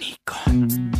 Nikon.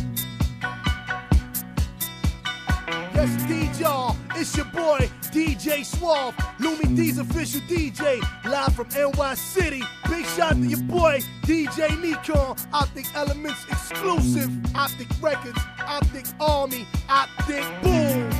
Yes, DJ, it's your boy, DJ Suave, Lumi D's official DJ, live from NY City. Big shout to your boy, DJ Nikon, Optic Elements exclusive, Optic Records, Optic Army, Optic Boom.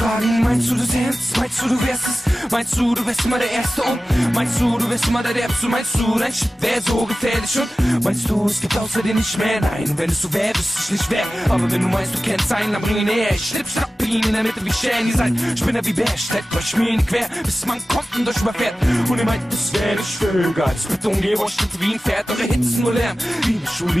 Fragen, meinst du, du sehst? Meinst du, du wärst es? Meinst du, du wärst immer der Erste? Und meinst du, du wärst immer der Derbste? Meinst du, dein Shit wär so gefährlich? Und meinst du, es gibt außer dir nicht mehr? Nein, wenn es so wär, wüsste ich nicht wer. Aber wenn du meinst, du kennst einen, dann bring ihn her. Ich schnipp, schnapp ihn in der Mitte wie Schälen. Ihr seid Spinner wie Bär, stellt euch mir in die Quer, bis man kommt und euch überfährt. Und ihr meint, das wär nicht Vögel. Als Beton gewascht wie ein Pferd. Eure Hits nur Lärm, wie eine Schule,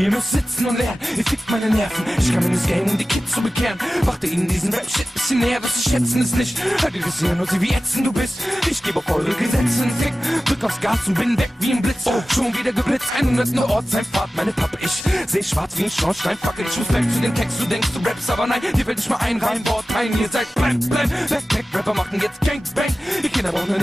ihr müsst sitzen und lernen. Ihr fickt meine Nerven. Ich kann mir das Game, um die Kids zu bekehren. Machte ihnen diesen Rap-Shit bisschen näher, was sie schätzen es nicht. Hört ihr das hier nur, wie ätzend du bist? Ich gebe auf eure Gesetze einen Fick. Drück aufs Gas und bin weg wie ein Blitz. Oh, schon wieder geblitzt. 100 Ort, sein Fahrt, meine Pappe. Ich seh schwarz wie ein Schornstein. Fuck it, ich muss weg zu den Text. Du denkst, du rappst, aber nein, dir fällt nicht mal ein Reimwort ein. Ihr seid bleib, bleib, Backpack, Rapper machen jetzt Gangbang. Ihr Kinder brauchen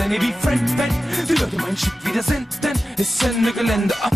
eine wie Frank Van. Die Leute meinen Shit wieder sind, denn ist Ende Gelände ab.